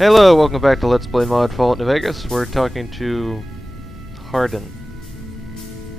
Hello, welcome back to Let's Play Mod Fallout New Vegas. We're talking to Hardin.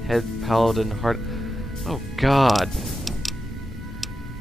Head Paladin Hardin. Oh god.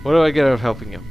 What do I get out of helping you?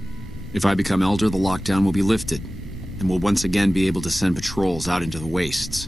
If I become Elder, the lockdown will be lifted, and we'll once again be able to send patrols out into the wastes.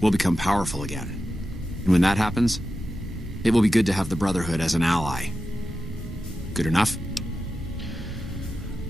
We'll become powerful again. And when that happens, it will be good to have the Brotherhood as an ally. Good enough?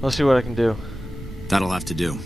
I'll see what I can do. That'll have to do.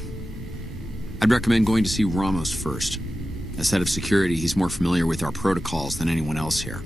I'd recommend going to see Ramos first. As head of security, he's more familiar with our protocols than anyone else here.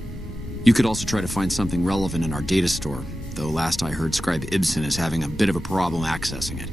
You could also try to find something relevant in our data store, though last I heard Scribe Ibsen is having a bit of a problem accessing it.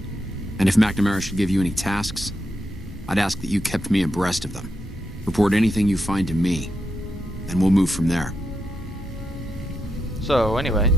And if McNamara should give you any tasks, I'd ask that you kept me abreast of them. Report anything you find to me, and we'll move from there. So, anyway.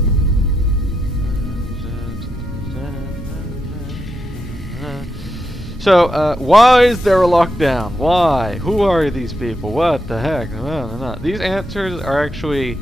So, uh, why is there a lockdown? Why? Who are these people? What the heck? No, no, no. These answers are actually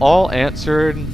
all answered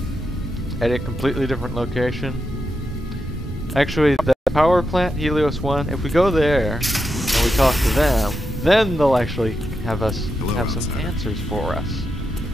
at a completely different location. Actually, the power plant, Helios 1, if we go there and we talk to them, then they'll actually have us Hello, have some outsider. answers for us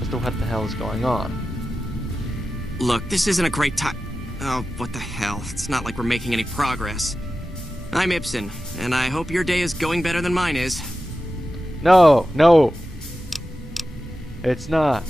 as to what the hell is going on. Look, this isn't a great time. Oh, what the hell? It's not like we're making any progress. I'm Ibsen, and I hope your day is going better than mine is. No, no. It's not.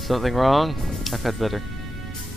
Something wrong? I've had better.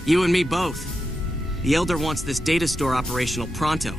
You and me both. The Elder wants this data store operational pronto,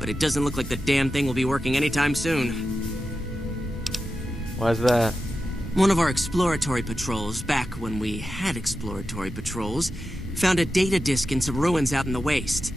but it doesn't look like the damn thing will be working anytime soon. Why's that? One of our exploratory patrols, back when we had exploratory patrols, found a data disk in some ruins out in the waste.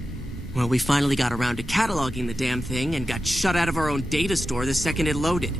Well, we finally got around to cataloging the damn thing and got shut out of our own data store the second it loaded.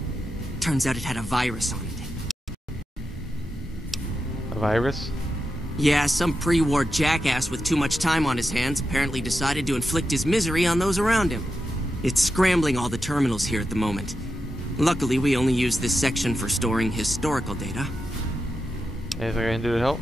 Turns out it had a virus on it. A virus? Yeah, some pre war jackass with too much time on his hands apparently decided to inflict his misery on those around him. It's scrambling all the terminals here at the moment. Luckily, we only use this section for storing historical data. Anything I can do to help?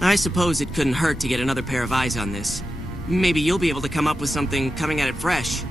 I suppose it couldn't hurt to get another pair of eyes on this. Maybe you'll be able to come up with something coming at it fresh.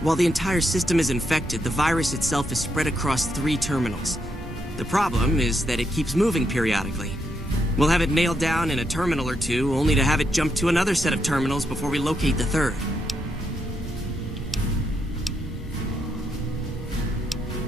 While the entire system is infected, the virus itself is spread across three terminals. The problem is that it keeps moving periodically. We'll have it nailed down in a terminal or two, only to have it jump to another set of terminals before we locate the third.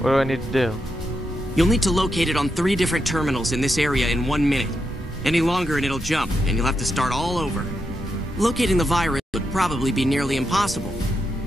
What do I need to do? You'll need to locate it on three different terminals in this area in one minute. Any longer and it'll jump, and you'll have to start all over. Locating the virus would probably be nearly impossible,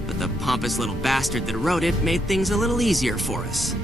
but the pompous little bastard that wrote it made things a little easier for us.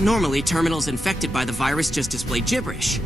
Normally, terminals infected by the virus just display gibberish,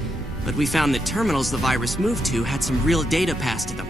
but we found that terminals the virus moved to had some real data passed to them.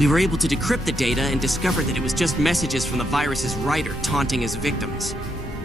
We were able to decrypt the data and discovered that it was just messages from the virus's writer taunting his victims.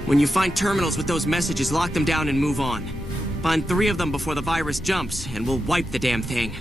When you find terminals with those messages, lock them down and move on. Find three of them before the virus jumps, and we'll wipe the damn thing.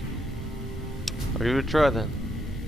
I'll give it a try then.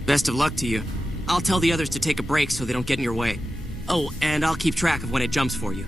Best of luck to you. I'll tell the others to take a break so they don't get in your way. Oh, and I'll keep track of when it jumps for you.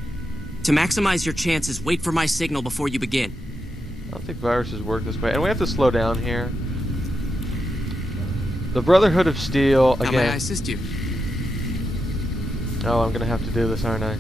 To maximize your chances, wait for my signal before you begin. I don't think viruses work this way. And we have to slow down here. The Brotherhood of Steel, How may I assist you? Oh, I'm gonna have to do this, aren't I?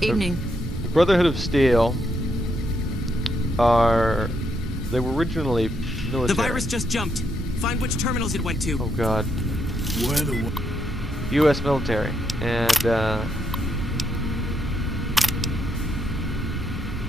Evening. The Brotherhood of Steel are. They were originally military. The virus just jumped. Find which terminals it went to. Oh god. Where the U.S. military, and uh,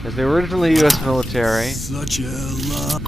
as they were originally U.S. military, such a lot.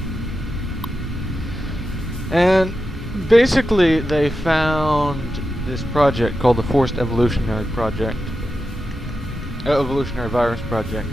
and basically they found this project called the Forced Evolutionary Project, uh, Evolutionary Virus Project,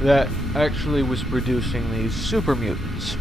that actually was producing these super mutants,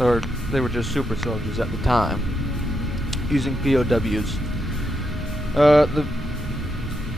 or they were just super soldiers at the time, using POWs. Uh, the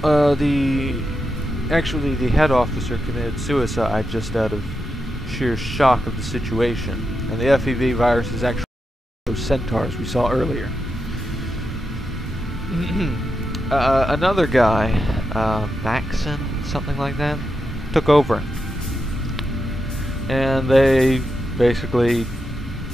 uh, the actually the head officer committed suicide just out of sheer shock of the situation, and the FEV virus is actually those centaurs we saw earlier. uh, another guy, uh, Maxson, something like that, took over, and they basically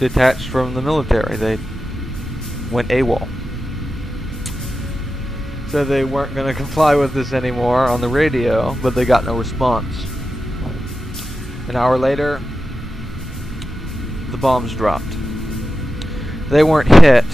detached from the military. They went AWOL. said they weren't going to comply with this anymore on the radio, but they got no response. An hour later, the bombs dropped. They weren't hit,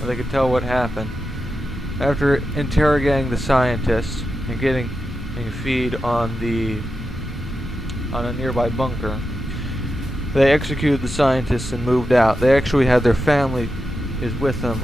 but they could tell what happened. After interrogating the scientists and getting a feed on the on a nearby bunker, they executed the scientists and moved out. They actually had their family is with them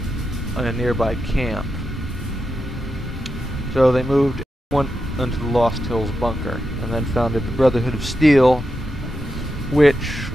on a nearby camp. So they moved went into the Lost Hills bunker and then founded the Brotherhood of Steel, which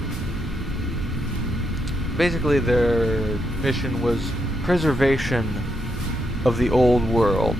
basically their mission was preservation of the old world.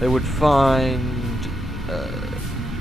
They would find uh,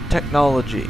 technology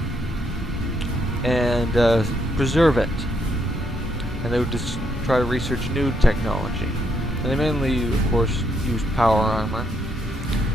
and uh, preserve it, and they would just try to research new technology. And they mainly, of course, used power armor.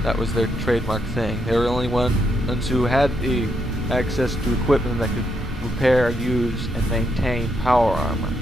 That was their trademark thing. They were the only ones who had the access to equipment that could repair, use, and maintain power armor.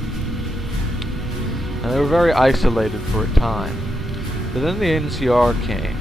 And they were very isolated for a time. But then the NCR came.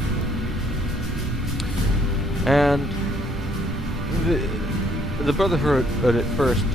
And the, the Brotherhood at first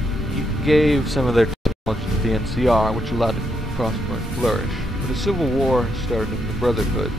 gave some of their technology to the NCR, which allowed it to prosper and flourish. But a civil war started in the Brotherhood,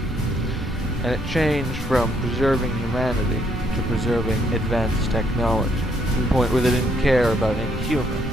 and it changed from preserving humanity to preserving advanced technology, to the point where they didn't care about any human.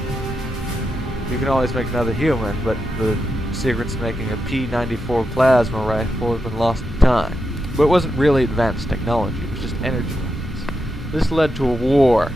You can always make another human, but the secrets making a P-94 plasma rifle have been lost to time. But it wasn't really advanced technology, it was just energy weapons. This led to a war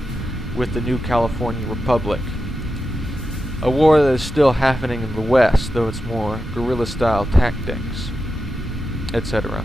with the new California Republic. A war that is still happening in the West, though it's more guerrilla-style tactics, etc.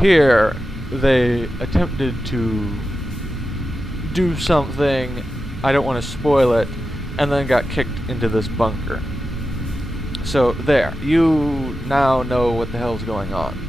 Here, they attempted to do something, I don't want to spoil it, and then got kicked into this bunker. So, there. You now know what the hell's going on.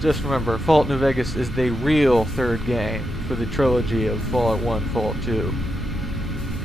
Just remember, Fallout New Vegas is the real third game for the trilogy of Fallout 1, Fallout 2.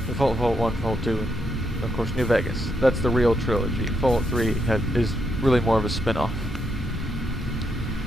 The Fallout, Fallout 1, Fallout 2, and of course New Vegas. That's the real trilogy. Fallout 3 had, is really more of a spin-off.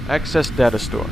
Access data store.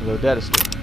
Hello, data store.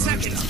Flying.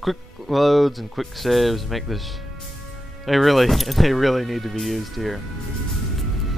quick loads and quick saves make this they really they really need to be used here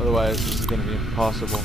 otherwise this is going to be impossible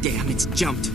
Damn, it's jumped.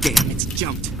Damn, it's jumped.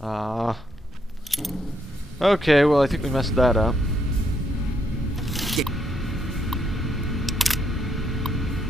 ah okay well i think we messed that up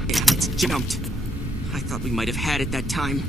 Damn, it's jumped. I thought we might have had it that time.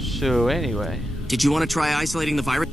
so anyway Did you want to try isolating the virus?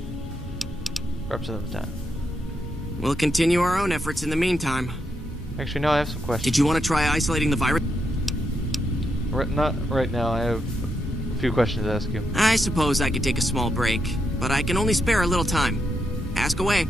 perhaps another time We'll continue our own efforts in the meantime. actually no i have some questions Did you want to try isolating the virus? Right, not right now i have a few questions to ask you I suppose I could take a small break, but I can only spare a little time. Ask away.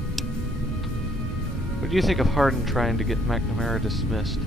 what do you think of Hardin trying to get mcnamara dismissed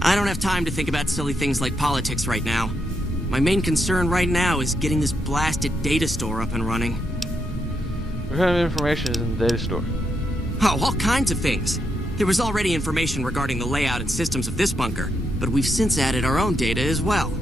I don't have time to think about silly things like politics right now. My main concern right now is getting this blasted data store up and running. what kind of information is in the data store Oh, all kinds of things. There was already information regarding the layout and systems of this bunker, but we've since added our own data as well.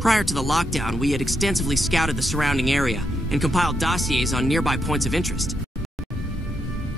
Prior to the lockdown, we had extensively scouted the surrounding area and compiled dossiers on nearby points of interest.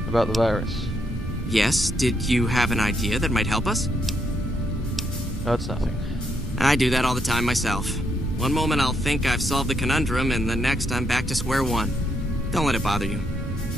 about the virus Yes, did you have an idea that might help us? No it's nothing I do that all the time myself. One moment I'll think I've solved the conundrum, and the next I'm back to square one. Don't let it bother you.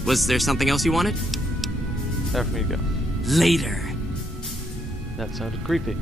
Was there something else you wanted? Time for me to go. Later. That sounded creepy.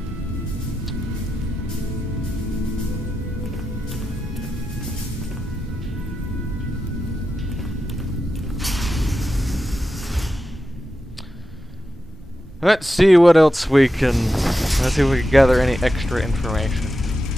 Let's see what else we can. Let's see if we can gather any extra information.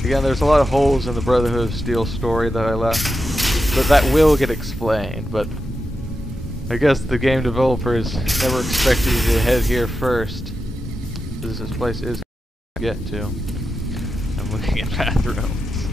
Again, there's a lot of holes in the Brotherhood of Steel story that I left, but that will get explained. But I guess the game developers never expected you to head here first. Because this place is to get to. I'm looking at bathrooms.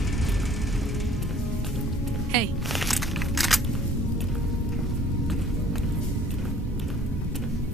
Hey,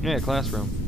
Yeah, classroom.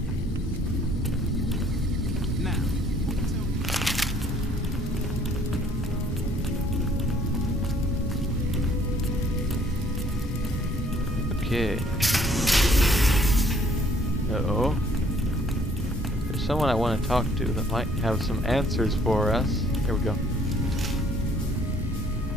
Okay. Uh-oh. There's someone I want to talk to that might have some answers for us. Here we go.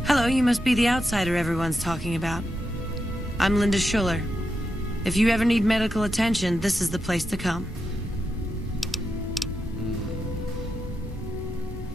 hello, you must be the outsider everyone's talking about. I'm Linda Schuller. If you ever need medical attention, this is the place to come. Hmm.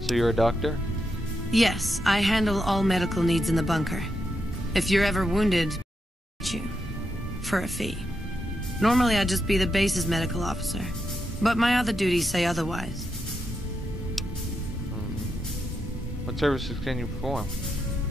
So you're a doctor? Yes, I handle all medical needs in the bunker. If you're ever wounded, you for a fee. Normally, I'd just be the base's medical officer, but my other duties say otherwise. Hmm. What services can you perform?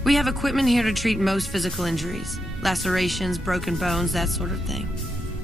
We have equipment here to treat most physical injuries lacerations, broken bones, that sort of thing.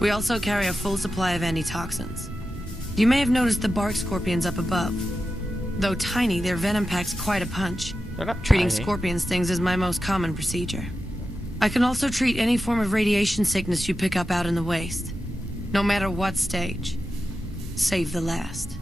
We also carry a full supply of antitoxins. You may have noticed the bark scorpions up above. Though tiny, their venom packs quite a punch. Treating tiny. scorpion stings is my most common procedure. I can also treat any form of radiation sickness you pick up out in the waste. No matter what stage. Save the last.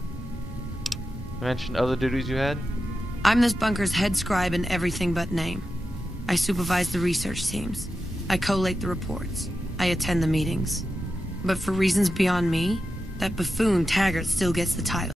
You mentioned other duties you had? I'm this bunker's head scribe in everything but name. I supervise the research teams. I collate the reports. I attend the meetings. But for reasons beyond me, that buffoon Taggart still gets the title.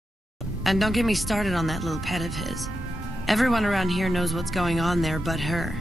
And don't get me started on that little pet of his. Everyone around here knows what's going on there but her.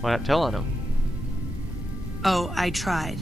Why not tell on him? Oh, I tried.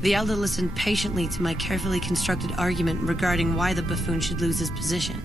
The elder listened patiently to my carefully constructed argument regarding why the buffoon should lose his position.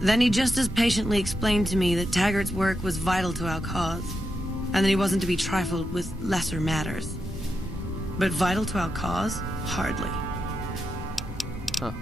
Then he just as patiently explained to me that Taggart's work was vital to our cause, and that he wasn't to be trifled with lesser matters. But vital to our cause? Hardly. Huh.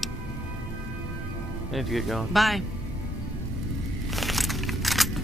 I need to get going. Bye.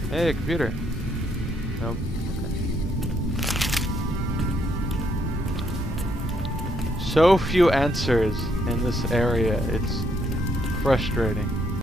Hey, computer. Nope. So few answers in this area. It's frustrating.